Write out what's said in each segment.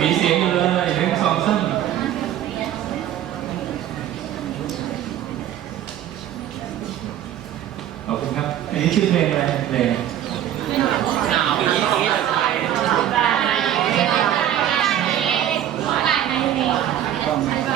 มีเสียงอยู่เลยหนึ่งสองสามขอบคุณครับ อันนี้ชื่อเพลงอะไรเพลง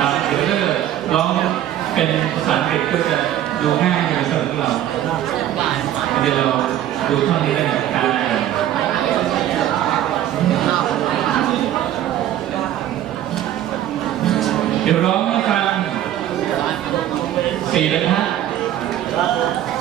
อ่าเดี๋ยวถ้าเกิดร้องเป็นภาษาอังกฤษก็จะดูง่ายเลยสำหรับเราเดี๋ยวเราดูท่อนนี้ได้ สี่เลยนะ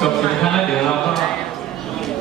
จบสี่ท่านแล้วเดี๋ยวเราก็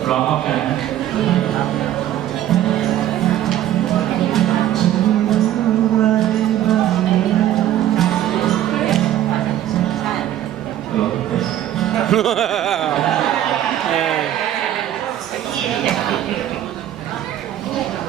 ร้องพร้อมกัน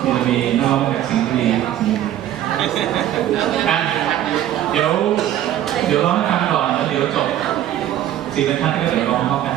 มีมีน้องจากสิงห์บุรีเดี๋ยว เดี๋ยวร้องให้ฟังก่อนแล้วเดี๋ยวจบ สี่บรรทัดก็จะร้องเข้ากัน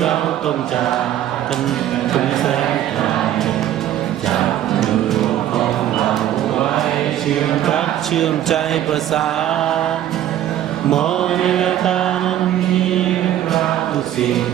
เราต้องจากกันเป็นแสนไกลจากมือของเราไว้เชื่อมรักเชื่อมใจประสานมองในตานั้นมีรักทุกสิ่ง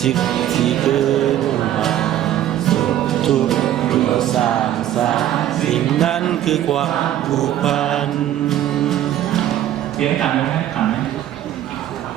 ที่ที่เกิดมาสุขทุกข์เพื่อสร้างสรรค์สิ่งนั้นคือความผูกพันเสียงต่ำไหมต่ำไหม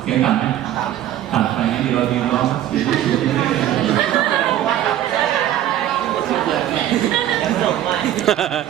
เสียงต่ำไหม ต่ำไปงั้นเดี๋ยวเราดีร้องเสียงสูงๆนิดนึง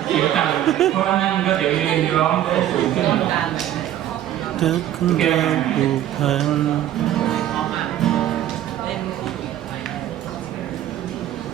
เสียงต่ำเพราะว่านั่นก็เดี๋ยวยืนร้องได้สูงขึ้นทึกควาผูกพัน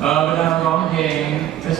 เออเวลาร้องเพลง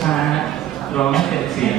ช้าๆร้องให้เต็มเสียง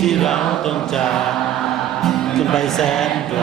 ที่เราต้องจากกันไปแสนไกล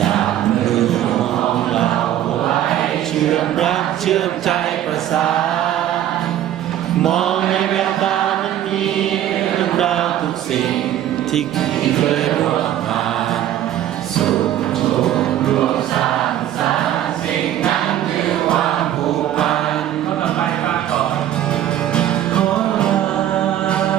จากมือของเราไว้เชื่อมรักเชื่อมใจประสานมองในแววตามันมีเรื่องราวทุกสิ่งที่เคย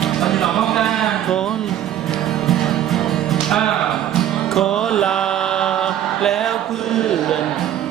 อีกครั้งตอนที่สองห้องด้านคนอ้าวขอลา แล้วเพื่อน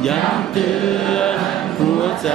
ย้ำเตือนหัวใจ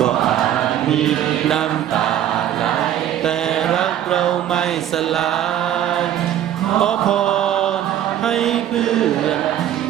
ก็อาจมีน้ำตาไหลแต่รักเราไม่สลายขอพรให้เพื่อน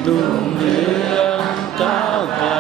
รุ่งเรืองก้าวไกล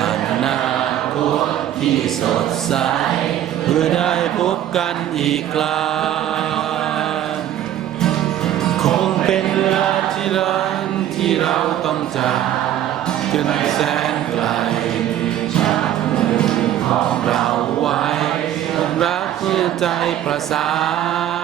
อนาคตที่สดใส ได้พบกันอีกครั้งคงเป็นเวลาที่รันที่เราต้องจากกันแสนไกลจากมือของเราไว้รักเพื่อใจประสาน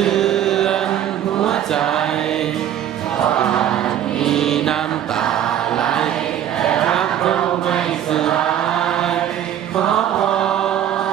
เตือนหัวใจผ่นมีน้ำตาไหลแต่รักเราไม่สลายขอพ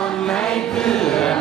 รให้เพื่อน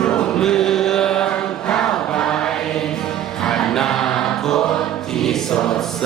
รุ่งเรืองเก้าไปอนาคตที่สดใส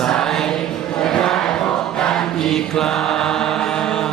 ได้พบกันอีกครั้ง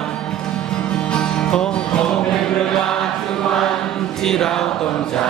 คงคงเป็นเวลาคือวันที่เราต้องจาก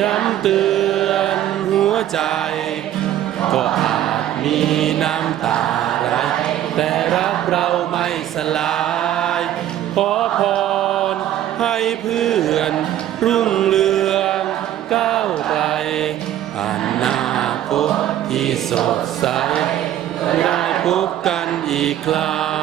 ย้ำเตือนหัวใจ ก็อาจมีน้ำตาไหลแต่รักเราไม่สลาย ขอพรให้เพื่อนรุ่งเรืองก้าวไกลผ่านนาพบที่สดใสได้พบกันอีกครั้ง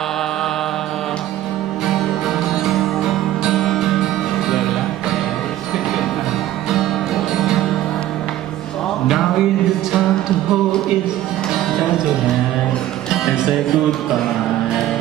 say goodbye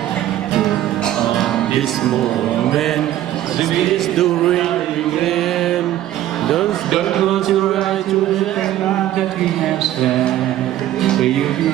on This moment, this dream, don't Don't close your eyes to the thing that we have said. For you be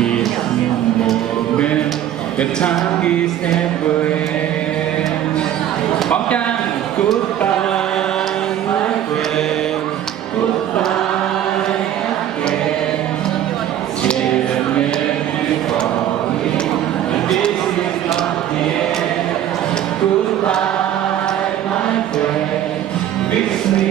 is no moment. The time is never end. พร้อมกัน Goodbye